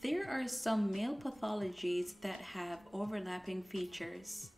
There are some male pathologies that have overlapping features.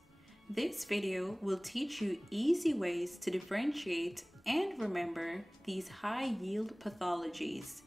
This video will teach you easy ways to differentiate and remember these high yield pathologies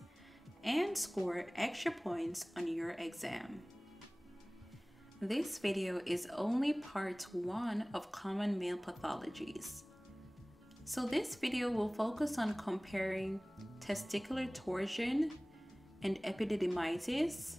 and score extra points on your exam. This video is only part one of common male pathologies. So this video will focus on comparing testicular torsion and epididymitis,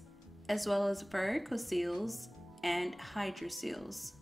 as well as varicoceles and hydrocele.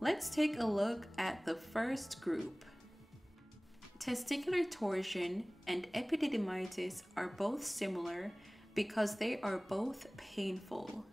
Let's take a look at the first group. Testicular torsion and epididymitis are both similar because they are both painful.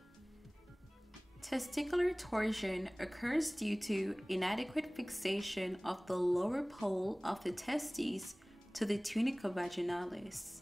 Testicular torsion occurs due to inadequate fixation of the lower pole of the testes to the tunica vaginalis,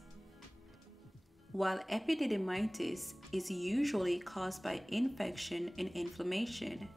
while epididymitis is usually caused by infection and inflammation.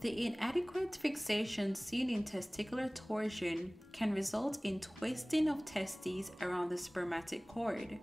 The inadequate fixation seen in testicular torsion can result in twisting of testes around the spermatic cord.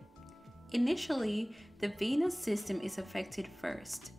Initially, the venous system is affected first,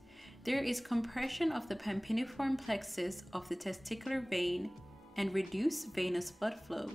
there is compression of the pampiniform plexus of the testicular vein and reduced venous blood flow.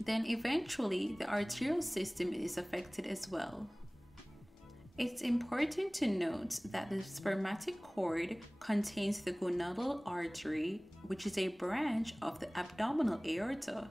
Then eventually the arterial system is affected as well. It's important to note that the spermatic cord contains the gonadal artery, which is a branch of the abdominal aorta.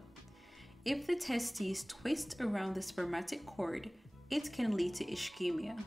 If the testes twist around the spermatic cord, it can lead to ischemia.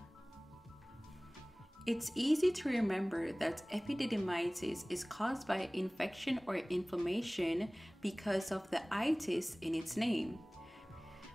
It's easy to remember that epididymitis is caused by infection or inflammation because of the itis in its name.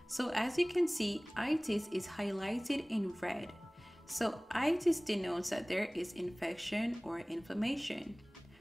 So as you can see, itis is highlighted in red. So itis denotes that there is infection or inflammation.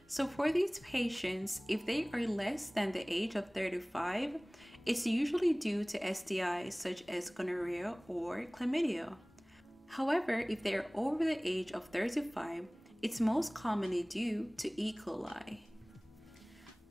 So for these patients, if they are less than the age of 35, it's usually due to STIs such as gonorrhea or chlamydia. However, if they are over the age of 35, it's most commonly due to E. coli.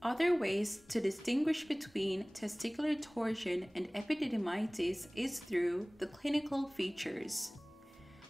Other ways to distinguish between testicular torsion and epididymitis is through the clinical features.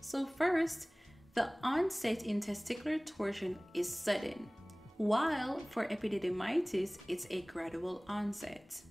So first, the onset in testicular torsion is sudden, while for epididymitis, it's a gradual onset.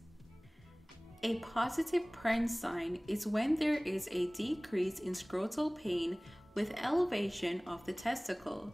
A positive Prehn sign is when there is a decrease in scrotal pain with elevation of the testicle.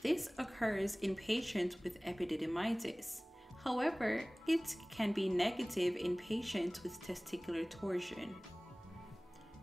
This occurs in patients with epididymitis. However, it can be negative in patients with testicular torsion.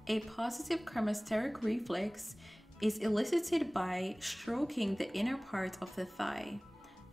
A positive cremasteric reflex is elicited by stroking the inner part of the thigh.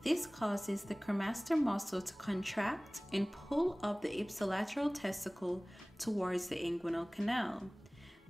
This causes the cremaster muscle to contract and pull up the ipsilateral testicle towards the inguinal canal.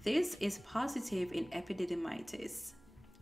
This is positive in epididymitis.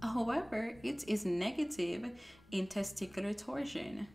However, it is negative in testicular torsion.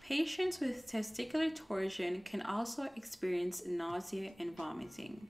Patients with testicular torsion can also experience nausea and vomiting.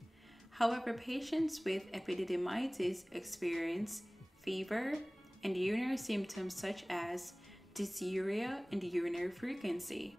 However, patients with epididymitis experience fever and urinary symptoms such as dysuria, and urinary frequency.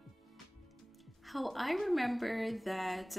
How I remember that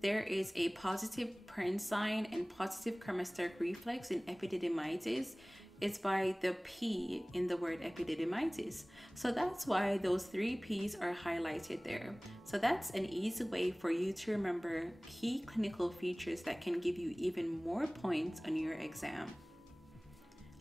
there is a positive Prehn sign and positive cremasteric reflex in epididymitis is by the P in the word epididymitis. So that's why those three P's are highlighted there. So that's an easy way for you to remember key clinical features that can give you even more points on your exam.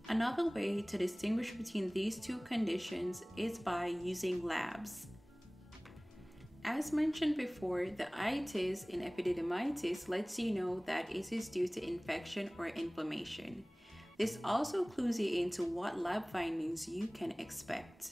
Another way to distinguish between these two conditions is by using labs. As mentioned before, the itis in epididymitis lets you know that it is due to infection or inflammation. This also clues you into what lab findings you can expect.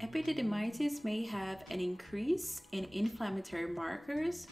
Epididymitis may have an increase in inflammatory markers.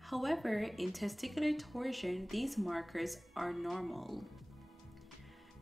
However, in testicular torsion, these markers are normal.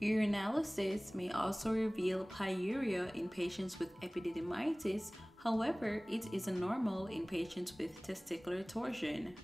Urinalysis may also reveal pyuria in patients with epididymitis, however, it is normal in patients with testicular torsion.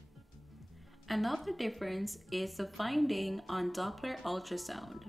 Another difference is the finding on Doppler ultrasound.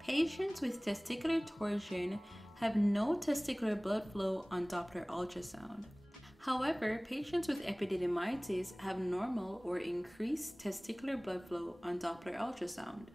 Patients with testicular torsion have no testicular blood flow on Doppler ultrasound. However, patients with epididymitis have normal or increased testicular blood flow on Doppler ultrasound.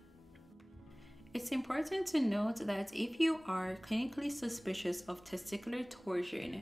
It's important to note that if you are clinically suspicious of testicular torsion,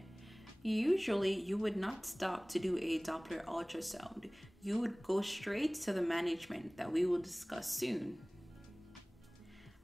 usually you would not stop to do a Doppler ultrasound. You would go straight to the management that we will discuss soon.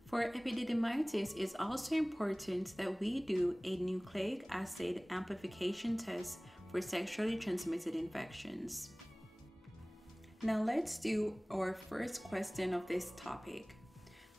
For epididymitis, it's also important that we do a nucleic acid amplification test for sexually transmitted infections. Now let's do our first question of this topic.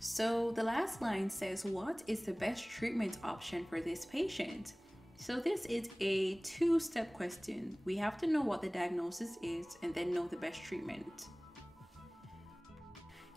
So the last line says, what is the best treatment option for this patient? So this is a two-step question. We have to know what the diagnosis is and then know the best treatment.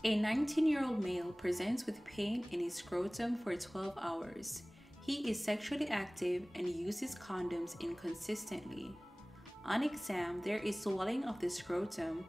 A 19-year-old male presents with pain in his scrotum for 12 hours. He is sexually active and uses condoms inconsistently. On exam, there is swelling of the scrotum,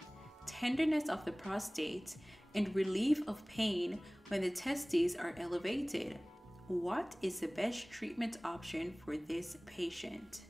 tenderness of the prostate, and relief of pain when the testes are elevated. What is the best treatment option for this patient?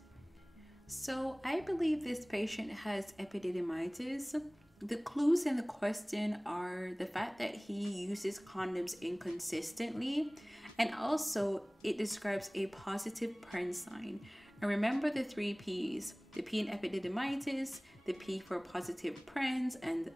So, I believe this patient has epididymitis. The clues in the question are the fact that he uses condoms inconsistently, and also it describes a positive Prehn sign. And remember the three P's the P in epididymitis, the P for positive Prehn's, and the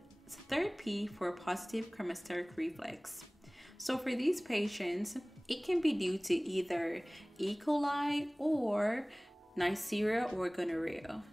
third P for positive cremasteric reflex. So for these patients, it can be due to either E. coli or Neisseria or gonorrhea.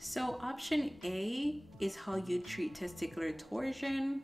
So option A is how you treat testicular torsion.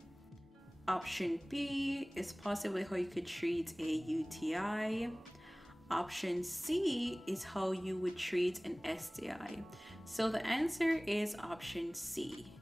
Option B is possibly how you could treat a UTI. Option C is how you would treat an STI. So the answer is option C.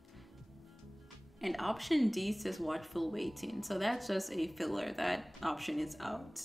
And option D says watchful waiting. So that's just a filler. That option is out.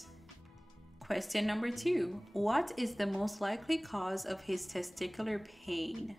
Question number two What is the most likely cause of his testicular pain?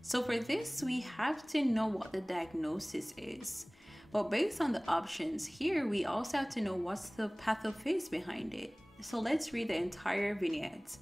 So for this, we have to know what the diagnosis is. But based on the options here, we also have to know what's the pathophase behind it. So let's read the entire vignette.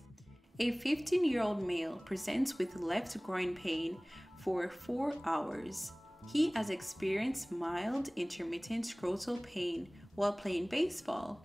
A 15 year old male presents with left groin pain for four hours. He has experienced mild intermittent scrotal pain while playing baseball.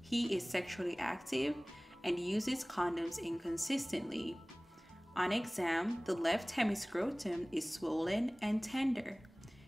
He is sexually active and uses condoms inconsistently. On exam, the left hemiscrotum is swollen and tender.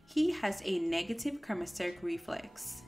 He has a negative cremasteric reflex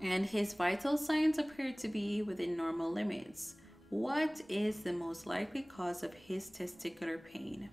and his vital signs appear to be within normal limits. What is the most likely cause of his testicular pain?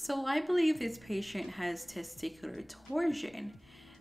So, I believe this patient has testicular torsion.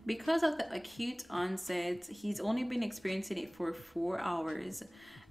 Because of the acute onset, he's only been experiencing it for four hours,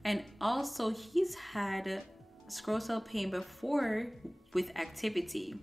and also he's had scrotal pain before with activity.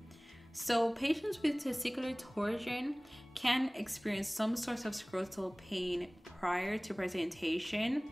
So, patients with testicular torsion can experience some sort of scrotal pain prior to presentation,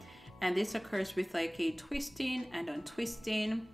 and this occurs with like a twisting and untwisting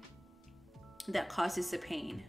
that causes the pain.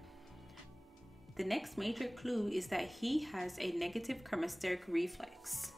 The next major clue is that he has a negative cremasteric reflex.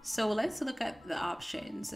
So let's look at the options.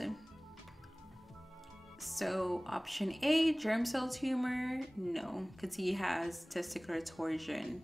So option A, germ cell tumor, no, because he has testicular torsion.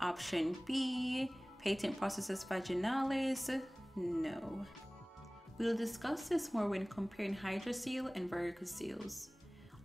Option B, patent processus vaginalis, no. We'll discuss this more when comparing hydrocele and varicoceles.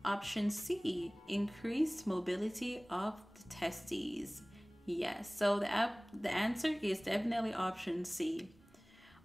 Option C, increased mobility of the testes. Yes, so the, app, the answer is definitely option C.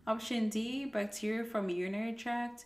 Option D, bacteria from urinary tract.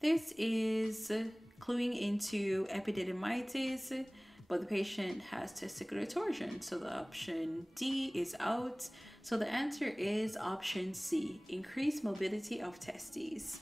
This is cluing into epididymitis, but the patient has testicular torsion. So the option D is out. So the answer is option C, increased mobility of testes.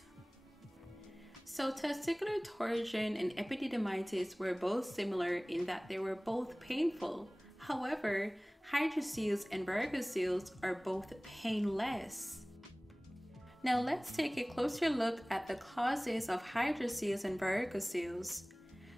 So testicular torsion and epididymitis were both similar in that they were both painful. However, hydroceles and varicoceles are both painless. Now let's take a closer look at the causes of hydroceles and varicoceles.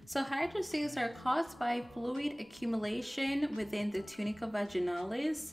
So hydroceles are caused by fluid accumulation within the tunica vaginalis,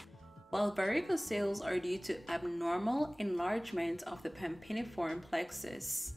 while varicoceles are due to abnormal enlargement of the pampiniform plexus.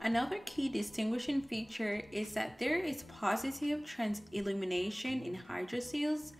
Another key distinguishing feature is that there is positive transillumination in hydrocele,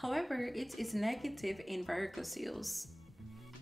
however, it is negative in varicocele.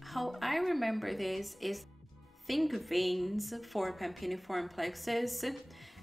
How I remember this is think veins for pampiniform plexus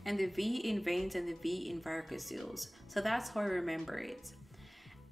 and the V in veins and the V in varicoceles. So that's how I remember it.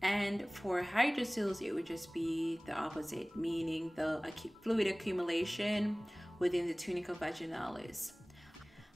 And for hydrocele, it would just be the opposite, meaning the fluid accumulation within the tunica vaginalis.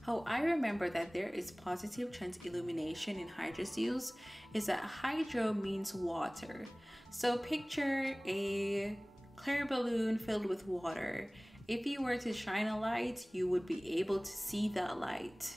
How I remember that there is positive transillumination in hydrocele is that hydro means water. So picture a clear balloon filled with water. If you were to shine a light, you would be able to see that light.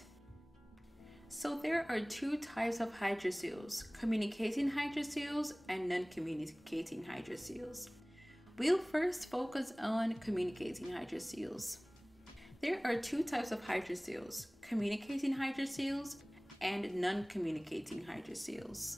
So there are two types of hydroceles, communicating hydroceles and non-communicating hydroceles. We'll first focus on communicating hydroceles. There are two types of hydroceles, communicating hydroceles and non-communicating hydroceles.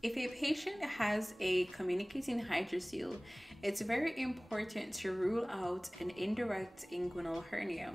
If a patient has a communicating hydrocele, it's very important to rule out an indirect inguinal hernia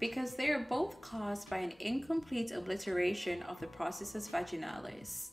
because they are both caused by an incomplete obliteration of the processus vaginalis.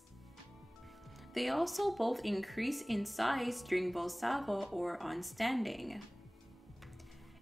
They also both increase in size during Valsalva or on standing.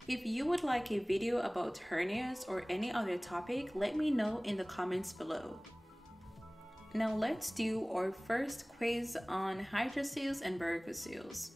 If you would like a video about hernias or any other topic, let me know in the comments below. Now let's do our first quiz on hydroceles and varicoceles.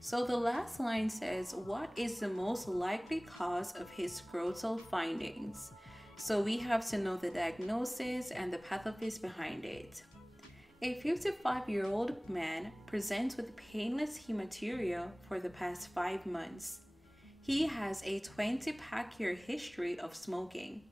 So the last line says, what is the most likely cause of his scrotal findings? So we have to know the diagnosis and the pathophys behind it. A 55 year old man presents with painless hematuria for the past five months. He has a 20 pack year history of smoking.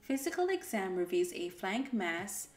Physical exam reveals a flank mass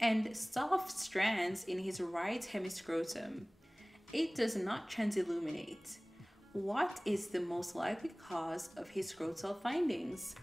and soft strands in his right hemiscrotum it does not transilluminate. What is the most likely cause of his scrotal findings?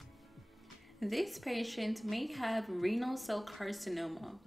This patient may have renal cell carcinoma.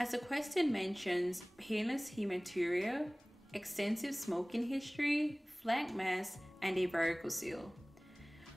As the question mentions, painless hematuria, extensive smoking history, flank mass, and a varicocele.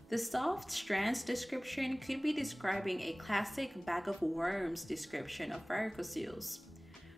The soft strands description could be describing a classic bag of worms description of varicoceles.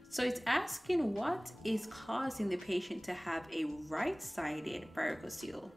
So it's asking what is causing the patient to have a right-sided varicocele.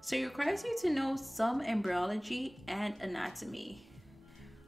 So it requires you to know some embryology and anatomy.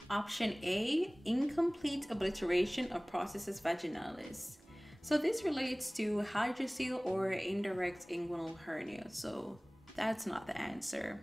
Option A, incomplete obliteration of processus vaginalis. So this relates to hydrocele or indirect inguinal hernia. So that's not the answer.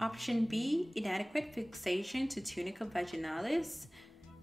Option B, inadequate fixation to tunica vaginalis.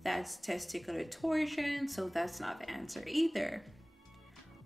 That's testicular torsion, so that's not the answer either.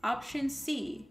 Option C,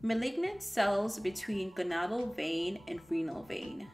malignant cells between gonadal vein and renal vein.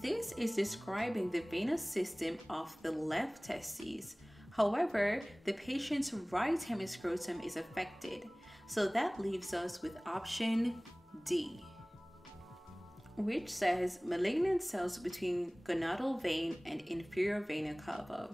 This is describing the venous system of the left testes. However, the patient's right hemiscrotum is affected, so that leaves us with option D which says malignant cells between gonadal vein and inferior vena cava.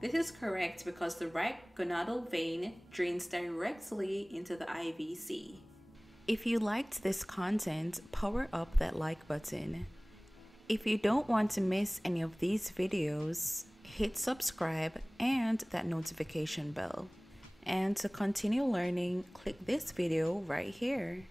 This is correct because the right gonadal vein drains directly into the IVC. If you liked this content, power up that like button. If you don't want to miss any of these videos, hit subscribe and that notification bell. And to continue learning, click this video right here.